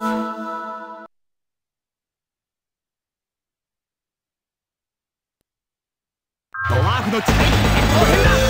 ドワーフの力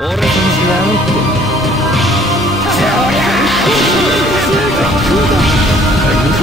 俺とち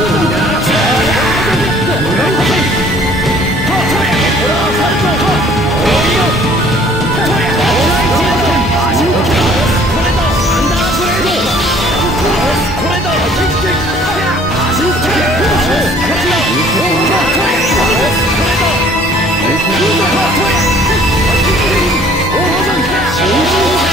うそてゃ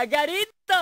上がりっと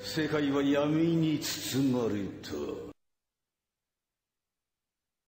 世界は闇に包まれた。